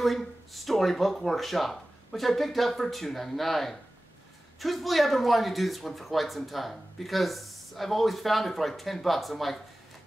doing Storybook Workshop, which I picked up for $2.99. Truthfully, I've been wanting to do this one for quite some time because I've always found it for like 10 bucks. I'm like,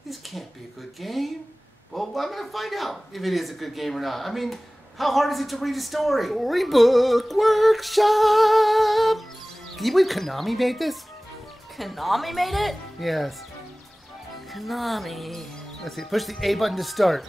this can't be a good game. Well, I'm going to find out if it is a good game or not. I mean, how hard is it to read a story? Storybook Workshop! Can you believe Konami made this? Konami made it? Yes. Konami. Let's see, push the A button to start.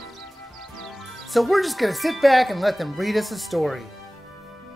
So we're just gonna sit back and let them read us a story.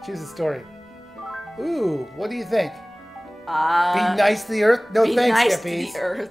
Choose a story. Ooh, what do you think? Uh, Be nice to the earth? No thanks, Skippy. be thanks, nice hippies. to the earth.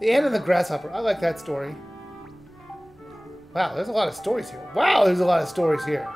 The Ant and the Grasshopper. I like that story. Wow, there's a lot of stories here. Wow, there's a lot of stories here.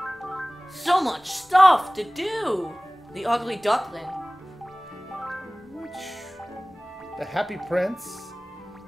So much stuff to do. The Ugly Duckling. The Happy Prince.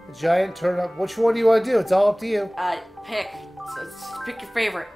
The Giant Turnip. Which one do you want to do? It's all up to you. Uh, pick. So, so pick your favorite.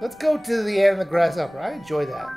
Let's go to the Ant and the Grasshopper. I enjoy that.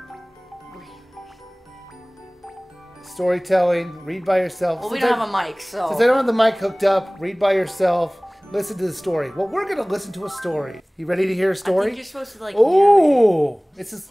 Storytelling, read by yourself. Well, we don't I- have a mic, so. Since I don't have the mic hooked up, read by yourself, listen to the story. Well, we're going to listen to a story. You ready to hear a I think story? you're supposed to like. narrate. Oh, this is.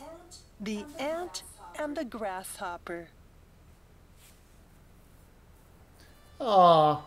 The ant and the grasshopper. Aw.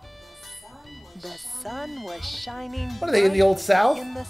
The sun was shining. What are they in the old South? In the.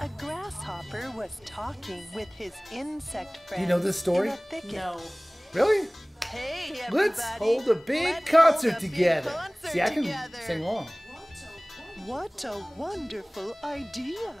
A grasshopper was talking with his insect friend. you know this story? In a thicket. No. Really? Hey, Let's hold a big Let's concert hold a big together. concert See, I can together. sing along. What a wonderful idea!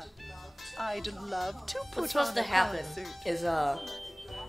I'd love to put What's supposed to a happen concert. is uh,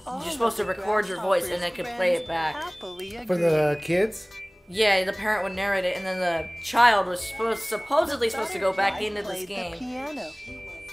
All you're supposed to record your voice and grasshopper's they can play it back. For the kids? Yeah, the parent would narrate it, and then the child was supposed supposedly supposed to go back into this game piano.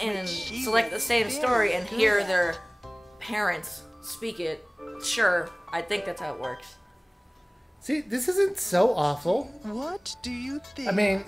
and select the same story and hear at. their parents speak it. Sure, I think that's how it works. See, this isn't so awful. What do you think? I mean,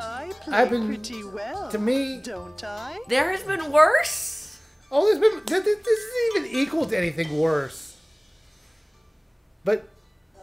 I play I've been- pretty well. to me- don't I? There has been worse. oh, there's been. This, this isn't even equal to anything worse.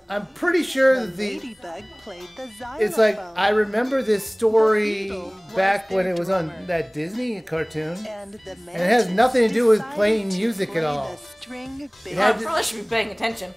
But I'm pretty sure The that the. ladybug played the xylophone. It's like I remember this story back when it was on that Disney cartoon. and the it has nothing to do with playing to music at all. The string It I had bass. to- probably should be paying attention.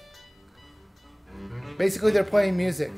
Basically, they're playing music.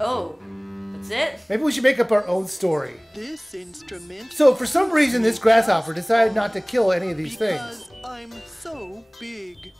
Oh, that's it. Maybe we should make up our own story. This instrument So, for some reason, this grasshopper decided not to kill any of these because things. I'm so big.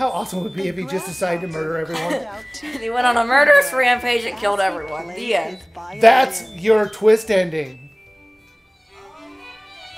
How awesome would it be if he just decided to murder everyone? He went on a murderous rampage and killed everyone. The end. That's your twist ending.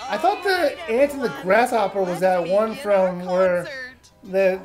I thought the ant and the grasshopper was that one from where the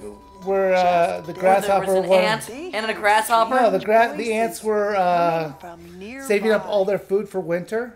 where uh, the there was grasshopper an ant and a grasshopper. No, the gra- the ants were uh, saving up all their food for winter,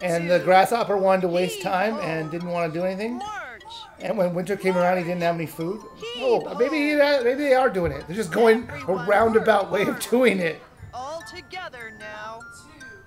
and the grasshopper wanted to waste time and didn't want to do anything. March. And when winter came around, he didn't have any food. Oh, maybe that, maybe they are doing it. They're just going a roundabout way of doing it. All together now.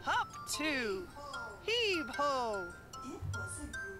Hop to. Heave ho.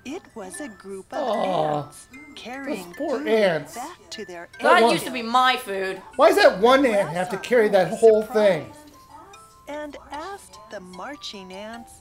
It was a group of Aw, ants carrying poor food ants. back to their That one- used to be my food. Why does that one ant have to carry that whole thing? and asked the marching ants,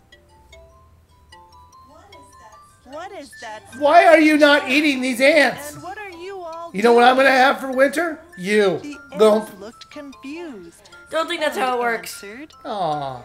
"What is that? Why are you not eating these ants? And what are you all?" You know what I'm gonna have for winter? You. The ants Gump. looked confused. Don't think that's how it works. Answered, Aw.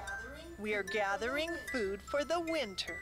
We're gathering food for the winter.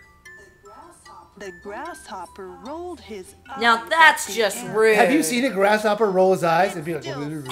The grasshopper rolled his eyes. Now that's just ant. rude. Have you seen a grasshopper roll his eyes and be like, Don't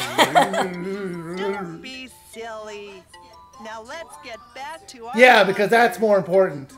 be silly. Now let's get back to our yeah, because that's more important.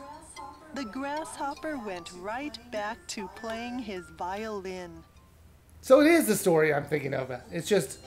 The grasshopper went right back to playing his violin. So it is the story I'm thinking of. It's just,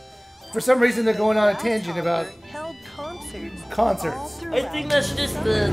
for some reason, they're going on a tangent about. Held concerts. Concerts. I think that's just the.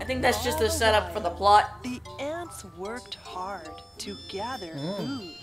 I think that's just the setup for the plot. The ants worked hard to gather Mm. food.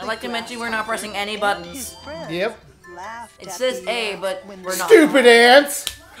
I'd like to mention we're not pressing any buttons. Yep. It says A, but when we're not. Stupid ants!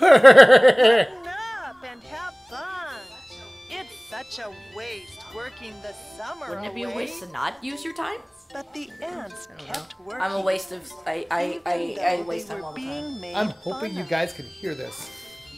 such a waste working the summer Wouldn't it be a waste to not use your time? but the ants kept working. I'm a waste of. I I I, I waste they time were all the being time. made I'm hoping you guys can hear this.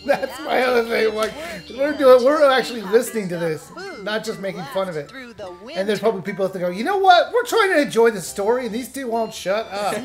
That's my other thing. Like we're doing, we're actually listening to this, not just making fun of it. Through the And there's probably people that go, you know what? We're trying to enjoy the story, and these two won't shut up.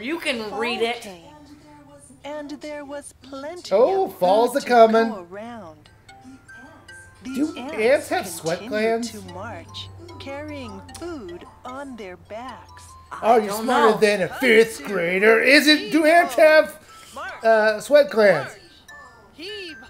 You can read it. and there was plenty Oh, fall's food a to comin'. go around. The Do ants have sweat glands? To march, carrying food on their backs. Oh, you're smarter know. than a fifth grader. Is it? Do ants have March, uh, sweat glands?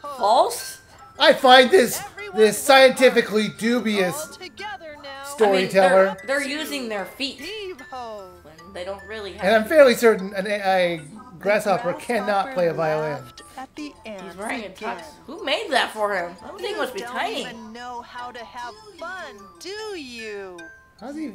False. I find this this scientifically dubious. together now. Story. I mean, Storyteller. they're, they're using their feet when they don't really have. And I'm fairly certain an, a grasshopper Grasshopper cannot play a violin. At the ants He's wearing a tux. Who made that for him? That thing must be you don't tiny. even know how to have fun, do you? How's he?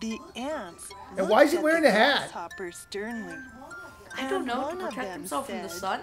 The ants. And why is he wearing a hat? Grasshopper sternly. I don't know one to of protect them himself from the sun.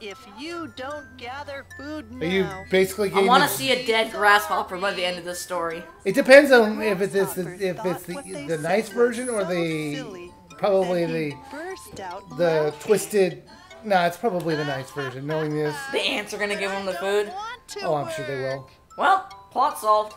If you don't gather food now, Are you basically I want to see a dead grasshopper by the end of this story. It depends on if it's, it's the, if it's the the nice version or the silly probably the burst out the laughing. twisted. No, it's probably the nice version. Knowing this, The ants are gonna give him the food. don't want to oh, I'm sure they will. Well, plot solved.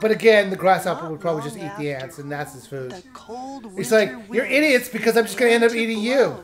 But again, the grasshopper would probably just eat the ants, and that's his food. He's like, "You're idiots because I'm just gonna end up eating you,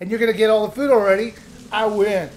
and you're gonna get all the food already. I win."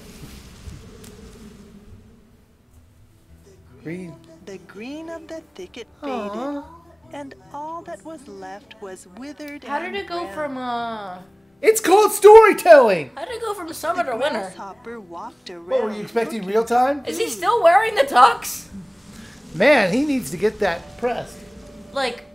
Green. The green of the thicket faded, Aw. And all that was left was withered. How did it go brown. from uh? It's called storytelling. How did it go from summer The to winter? grasshopper walked around. What were you expecting? looking- Real time? Is he still wearing the tux? Man, he needs to get that pressed. Like,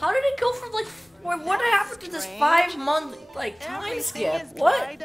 how did it go from like? What, what happened to this five month like time skip? What?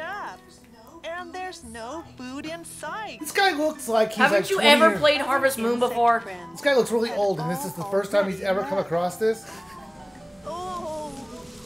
Dried up, and there's no food in sight. This guy looks like he's Haven't like you ever years- played Harvest Moon before? This guy looks really old, and this is the first time he's ever come across this. Oh,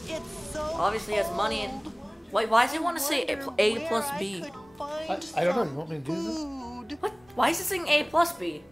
it's so Obviously has money and. Wait, why does he want to say A, A plus I B? could I, find I don't know. You want me to do this? What? Why is it saying A plus B?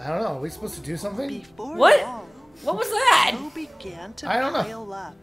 I don't know. Are we supposed to do something? Before What? long, What was that? began to I don't know.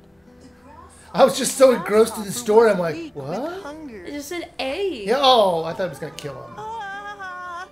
Pile up. I was just so engrossed in the story. I'm like, what? It just said A. Yeah. Oh, I thought it was gonna kill him. Ah,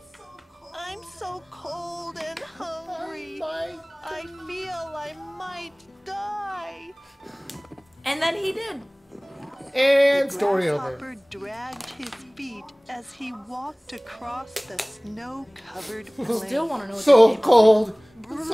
I'm so cold and hungry. I feel I might die. And then he did. And The story over. grasshopper dragged his feet as he walked across the snow-covered plain. Still want to know what So the A- cold.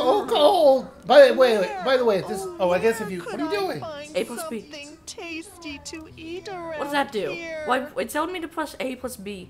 So cold. By the way, wait, by the way, this. Oh, I guess if oh, you. What are you doing? A plus B. Tasty to eat What does that do? here? Why? It told me to press A plus B.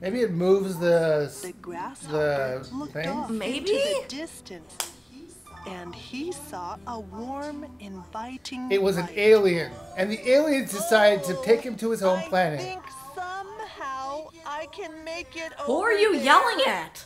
Maybe it moves the. The grasshopper The thing? Maybe? into the distance, and he saw a warm, inviting It was an light. alien, and the aliens decided to take him to his home oh, I planet. think somehow I can make it Who over are you there. yelling at?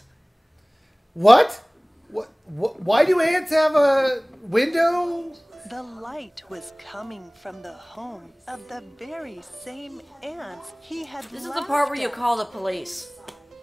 What? What? What? Why do ants have a window? The light was coming from the home of the very same ants he had This is the part where you call the police.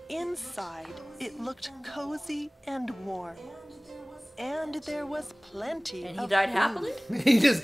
Inside, it looked cozy and warm. And there was plenty And he of died food. happily? He just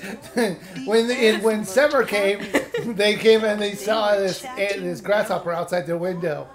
when the, when summer came, they came and they saw this ant, this grasshopper outside their window.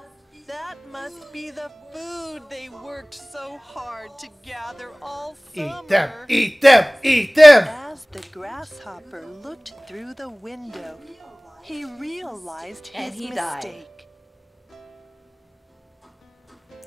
That must be the food they worked so hard to gather all summer. Eat them! Eat them! Eat them! As the grasshopper looked through the window, he realized his And he died.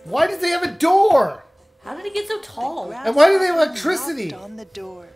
Why did they have a door? How did he get so tall? And why do they have electricity? on the door.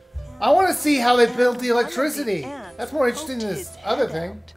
I want to see how they built the and one of electricity. ants That's more interesting than this other head thing. out.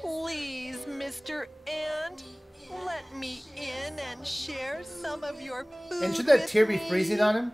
Please, Mr. Ant, let me in and share some of your food. And should that tear be freezing on him?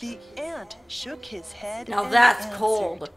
The ant shook his head. Now and that's answered, cold.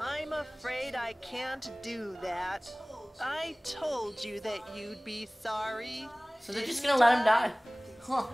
I'm afraid I can't do that. I told you that you'd be sorry. So they're just gonna let him die. Huh.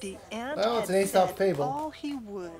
The ant Well, it's an Aesop said fable. all he would,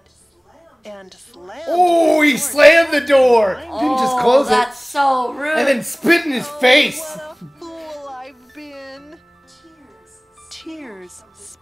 and slammed. Oh, the he door slammed the door! behind Didn't just Oh, close it That's so rude. and then spit in his oh, face.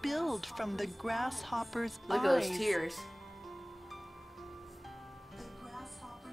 Spilled spilled from the grasshopper's Look at eyes. those tears.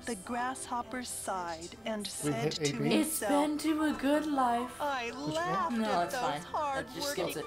The grasshopper sighed and said hit to AB? It's himself, been to a good life. I laughed No, at that's those fine. hard That just skips it.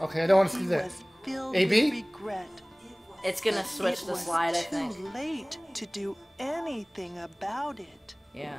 Okay, I don't want to He see that. was filled AB? with regret. It's gonna switch it the was slide, I too think. late to do anything about it. Yeah.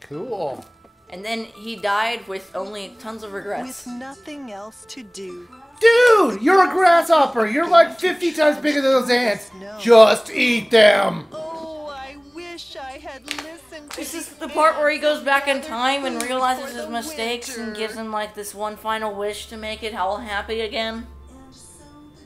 Cool. And then he died with only tons of regrets. With nothing else to do. Dude, you're a grasshopper. You're like 50 times bigger than those ants. Just eat them. Oh, I wish I had listened to This is the the part where he goes back in time and realizes his the mistakes and gives him like this one final wish to make it all happy again.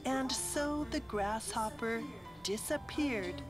And so the grasshopper disappeared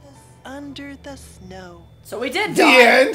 under the snow. So we did The end.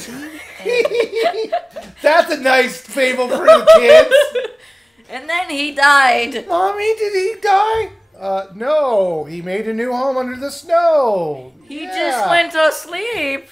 That's a nice fable for the kids. And then he died. Mommy, did he die? Uh, no. He made a new home under the snow. He Yeah. just went to sleep.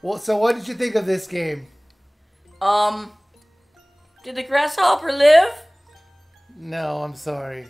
Well, so what did you think of this game? Um, did the grasshopper live? No, I'm sorry.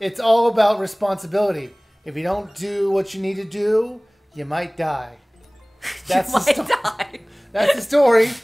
It's all about responsibility. If you don't do what you need to do, you might die. That's you the might sto- die. That's the story.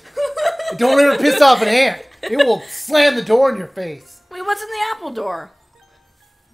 don't ever piss off an ant. It will slam the door in your face. Wait, what's in the apple door?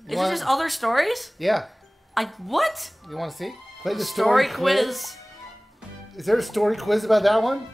Is it just other stories? Yeah. I what? You want to see? Play the Story quiz. Is there a story quiz about that one?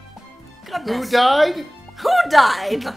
Goodness. Who died? Who died?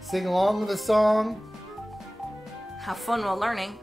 Sing along with the song. Have fun while learning.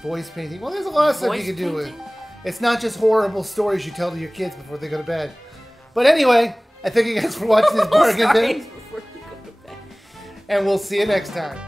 Voice painting. Well, there's a lot of stuff Voice you can do with. It's not just horrible stories you tell to your kids before they go to bed. But anyway, I thank you guys for watching this bargain thing, before you go to bed. and we'll see you next time.